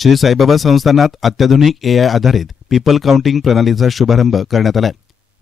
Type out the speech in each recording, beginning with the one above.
श्री साईबाबा संस्थानात अत्याधुनिक एआय आधारित पीपल काउंटिंग प्रणालीचा शुभारंभ करण्यात आलाय.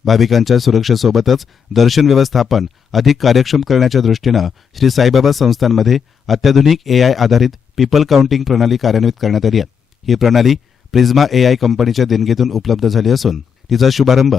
भाविकांच्या सुरक्षेसोबतच दर्शन व्यवस्थापन अधिक कार्यक्षम करण्याच्या दृष्टीनं श्री साईबाबा संस्थांमध्ये अत्याधुनिक एआय आधारित पीपल काउंटिंग प्रणाली कार्यान्वित करण्यात आली आहे. ही प्रणाली प्रिझ्मा एआय कंपनीच्या देणगीतून उपलब्ध झाली असून तिचा शुभारंभ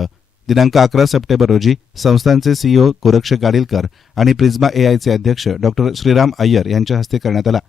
दिनांक अकरा सप्टेंबर रोजी संस्थांचे सीईओ गोरक्ष गाडीलकर आणि प्रिझ्मा एआयचे अध्यक्ष डॉक्टर श्रीराम अय्यर यांच्या हस्ते करण्यात आला.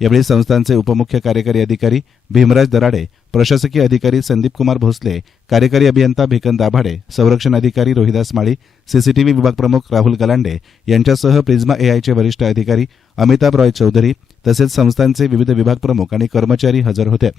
यावेळी संस्थांचे उपमुख्य कार्यकारी अधिकारी भीमराज दराडे प्रशासकीय अधिकारी संदीप कुमार भोसले कार्यकारी अभियंता भिकन दाभाडे संरक्षण अधिकारी रोहिदास माळी सीसीटीव्ही विभाग प्रमुख राहुल गलांडे यांच्यासह प्रिझ्मा एआयचे वरिष्ठ अधिकारी अमिताभ रॉय चौधरी तसेच संस्थांचे विविध विभाग प्रमुख आणि कर्मचारी हजर होते.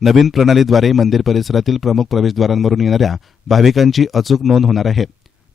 नवीन प्रणालीद्वारे मंदिर परिसरातील प्रमुख प्रवेशद्वारांवरून येणाऱ्या भाविकांची अचूक नोंद होणार आहे.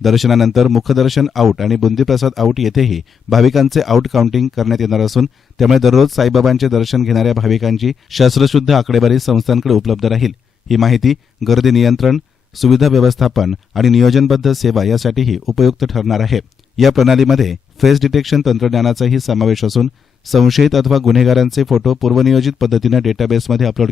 दर्शनानंतर मुखदर्शन आऊट आणि बुंदीप्रसाद आऊट येथेही भाविकांचे आऊट काउंटिंग करण्यात येणार असून त्यामुळे दररोज साईबाबांचे दर्शन घेणाऱ्या भाविकांची शास्त्रशुद्ध आकडेवारी संस्थांकडे उपलब्ध राहील. ही माहिती गर्दी नियंत्रण सुविधा व्यवस्थापन आणि नियोजनबद्ध सेवा यासाठीही उपयुक्त ठरणार आहे. या प्रणालीमध्ये फेस डिटेक्शन तंत्रज्ञानाचाही समावेश असून संशयित अथवा गुन्हेगारांचे फोटो पूर्वनियोजित पद्धतीनं डेटाबेसमध्ये अपलोड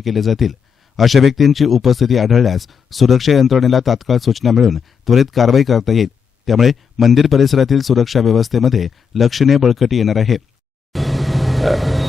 केले जातील. अशा व्यक्तींची उपस्थिती आढळल्यास सुरक्षा यंत्रणेला तात्काळ सूचना मिळून त्वरित कारवाई करता येईल. त्यामुळे मंदिर परिसरातील सुरक्षा व्यवस्थेमध्ये लक्षणीय बळकटी येणार आहे.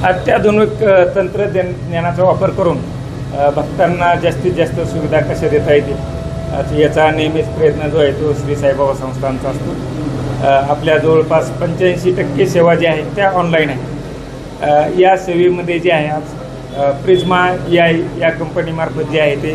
अत्याधुनिक तंत्रज्ञानाचा वापर करून भक्तांना जास्तीत जास्त सुविधा कशा देता येतील? याचा नेहमीच प्रयत्न जो आहे तो श्री साईबाबा संस्थांचा असतो. आपल्या जवळपास पंच्याऐंशी टक्के सेवा ज्या आहेत त्या ऑनलाईन आहेत. या सेवेमध्ये जे आहे आज प्रिझ्मा ई आय या कंपनीमार्फत जे आहे ते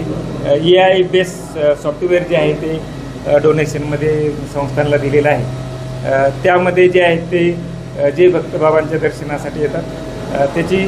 ई आय बेस सॉफ्टवेअर जे आहे ते डोनेशनमध्ये संस्थांना दिलेलं आहे. त्यामध्ये जे आहे ते जे भक्तबाबांच्या दर्शनासाठी येतात त्याची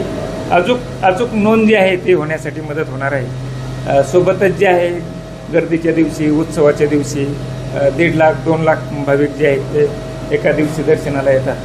अचूक अचूक नोंद जी आहे ती होण्यासाठी मदत होणार आहे. सोबतच जे आहे गर्दीच्या दिवशी उत्सवाच्या दिवशी दीड लाख दोन लाख भाविक जे आहेत ते एका दिवशी दर्शनाला येतात.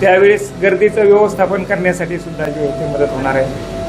त्यावेळेस गर्दीचं व्यवस्थापन करण्यासाठी सुद्धा जे आहे ते मदत होणार आहे.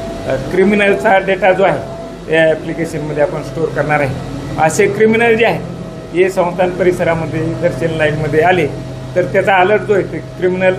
क्रिमिनलचा डेटा जो आहे या ॲप्लिकेशनमध्ये आपण स्टोअर करणार आहे. असे क्रिमिनल जे आहेत हे संस्थान परिसरामध्ये दर्शन लाईनमध्ये आले तर त्याचा अलर्ट जो आहे ते क्रिमिनल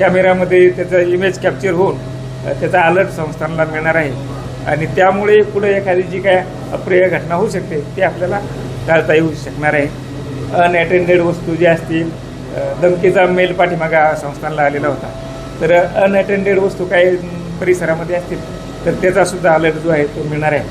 कॅमेऱ्यामध्ये त्याचा इमेज कॅप्चर होऊन त्याचा अलर्ट संस्थानला मिळणार आहे. आणि त्यामुळे पुढे एखादी जी काय अप्रिय घटना होऊ शकते ती आपल्याला टाळता येऊ शकणार आहे. अनअटेंडेड वस्तू ज्या असतील धमकीचा मेल पाठीमागा संस्थानला आलेला होता. तर अनअटेंडेड वस्तू काही परिसरामध्ये असतील तर त्याचा सुद्धा अलर्ट जो आहे तो मिळणार आहे.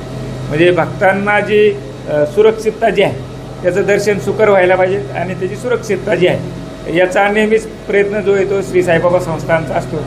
म्हणजे भक्तांना जी सुरक्षितता जी आहे त्याचं दर्शन सुकर व्हायला पाहिजे आणि त्याची सुरक्षितता जी आहे याचा नेहमीच प्रयत्न जो येतो श्री साईबाबा संस्थांचा असतो.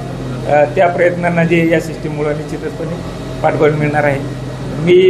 त्या प्रयत्नांना जे या सिस्टीममुळं निश्चितचपणे पाठबळ मिळणार आहे. मी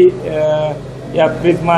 या प्रिझ्मा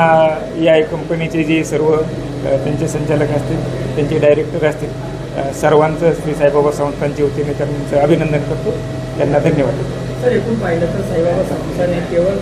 या कंपनीचे जे सर्व त्यांचे संचालक असतील त्यांचे डायरेक्टर असतील सर्वांचं श्री साईबाबा संस्थांच्या वतीने त्यांचं अभिनंदन करतो. त्यांना धन्यवाद. तर सर एकूण पाहिलं तर साईबाबा संस्थान हे केवळ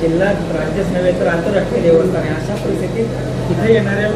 जिल्हा राज्यच नव्हे तर आंतरराष्ट्रीय देवस्थान आहे. अशा परिस्थितीत इथे येणाऱ्या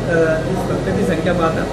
भक्तांची संख्या पाहता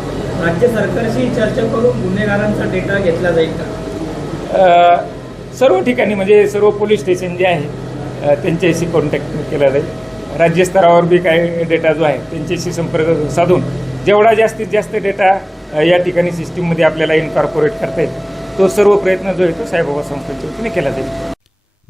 राज्य सरकारशी चर्चा करून गुन्हेगारांचा डेटा घेतला जाईल का? सर्व ठिकाणी म्हणजे सर्व पोलीस स्टेशन जे आहे त्यांच्याशी कॉन्टॅक्ट केला जाईल. राज्यस्तरावर बी काही डेटा जो आहे त्यांच्याशी संपर्क साधून जेवढा जास्तीत जास्त डेटा या ठिकाणी सिस्टीममध्ये आपल्याला इन्कॉर्पोरेट करता येईल तो सर्व प्रयत्न जो आहे तो साईबाबा संस्थेच्या वतीने केला जाईल.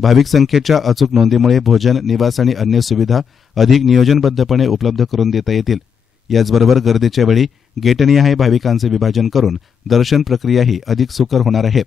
भाविक संख्येच्या अचूक नोंदीमुळे भोजन निवास आणि अन्य सुविधा अधिक नियोजनबद्धपणे उपलब्ध करून देता येतील. याचबरोबर गर्दीच्या वेळी गेटनिहाय भाविकांचे विभाजन करून दर्शन प्रक्रियाही अधिक सुकर होणार आहे.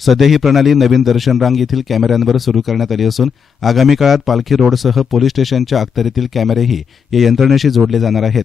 सध्या ही प्रणाली नवीन दर्शन रांग येथील कॅमेऱ्यांवर सुरू करण्यात आली असून आगामी काळात पालखी रोडसह पोलीस स्टेशनच्या अखत्यारीतील कॅमेरेही या यंत्रणेशी जोडले जाणार आहेत.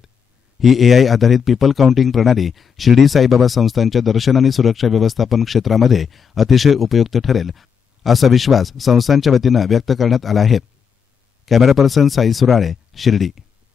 ही एआय आधारित पीपल काउंटिंग प्रणाली शिर्डी साईबाबा संस्थांच्या दर्शन आणि सुरक्षा व्यवस्थापन क्षेत्रामध्ये अतिशय उपयुक्त ठरेल असा विश्वास संस्थांच्या वतीनं व्यक्त करण्यात आला आहे. Camera person Sai Surale Shirdi.